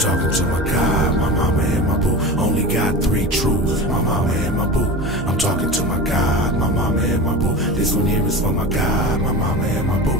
Talking to my God, my mama and my boo. Only got three truths, my mama and my boo. I'm talking to my God, my mama and my boo. This one here is for my God, my mama and my boo.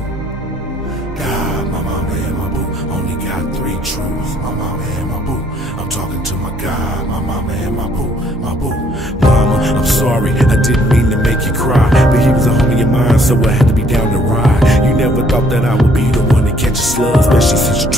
God, my mama and my boo. Only got three truths, my mama and my boo. I'm talking to my God, my mama and my boo, my boo. Mama, I'm sorry, I didn't mean to make you cry. But he was a homie of mine, so I had to be down to ride. You never thought that I would be the one to catch a slug, especially since you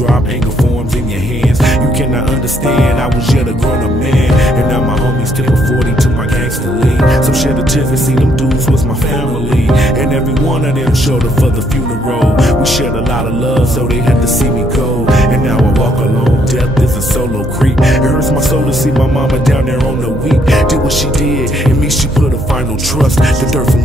drop, anger forms in your hands. You cannot understand, I was yet a grown up man. And now my homies tip a 40 to my gangster league. Some shed a tears and see them dudes was my family. And every one of them showed up for the funeral. We shared a lot of love, so they had to see me go. And now I walk alone, death is a solo creep. It hurts my soul to see my mama down there on the weep. Did what she did, and me she put a final trust. The dirt from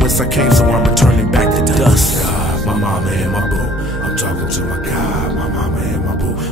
whence I came, so I'm returning back to dust. God, my mama and my boo. I'm talking to my God, my mama.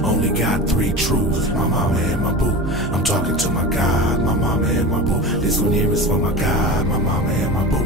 Only got three truths, my mama and my boo. I'm talking to my God, my mama and my boo. This one here is for my God, my mama and my boo.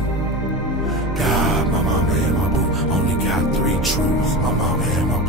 God, my mama and my boo. Only got three truths, my mama and my boo.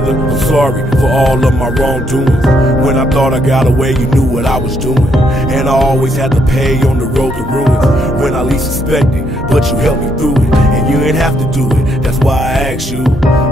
Father, I'm sorry for all of my wrongdoings. When I thought I got away, you knew what I was doing. And I always had to pay on the road to ruins when I least suspected, but you helped me through it. And you ain't have to do it, that's why I asked you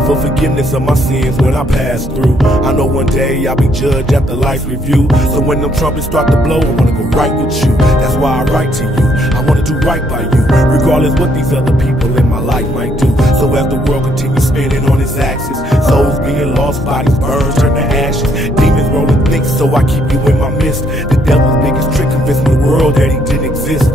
for forgiveness of my sins when I pass through. I know one day I'll be judged after life's review. So when them trumpets start to blow, I wanna go right with you. That's why I write to you. I wanna do right by you, regardless what these other people in my life might do. So as the world continues spinning on its axis, souls being lost, bodies burned, turn to ashes. Demons rolling thick, so I keep you in my midst. The devil's biggest trick convinced the world that he didn't exist.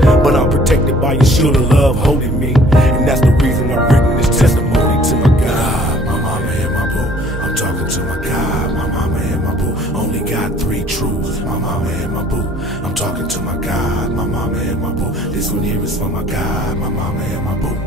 But I'm protected by your shield of love holding me. And that's the reason I've written this testimony to my God, my mama and my boo. I'm talking to my God, my mama and my boo. Only got three truths, my mama and my boo. I'm talking to my God, my mama and my boo. This one here is for my God, my mama and my boo.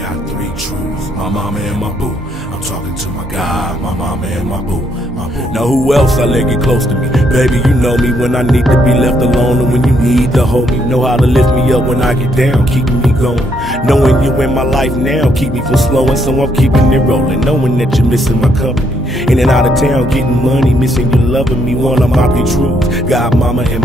Got three truths, my mama and my boo. I'm talking to my God, my mama and my boo, my boo. Now who else I let get close to me? Baby, you know me when I need to be left alone and when you need to hold me. Know how to lift me up when I get down, keeping me going. Knowing you in my life now, keep me from slowing, so I'm keeping it rolling. Knowing that you're missing my company. In and out of town, getting money, missing you loving me. One of my three truths, God, mama, and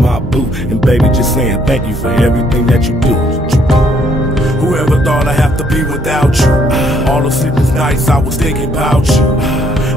my boo. And baby, just saying thank you for everything that you do. Whoever thought I'd have to be without you? All those sleepless nights I was thinking about you.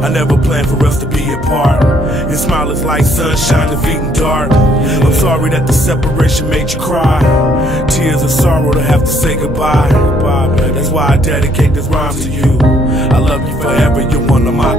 I never planned for us to be apart. Your smile is like sunshine defeating dark. I'm sorry that the separation made you cry. Tears of sorrow to have to say goodbye. That's why I dedicate this rhyme to you. I love you forever, you're one of my.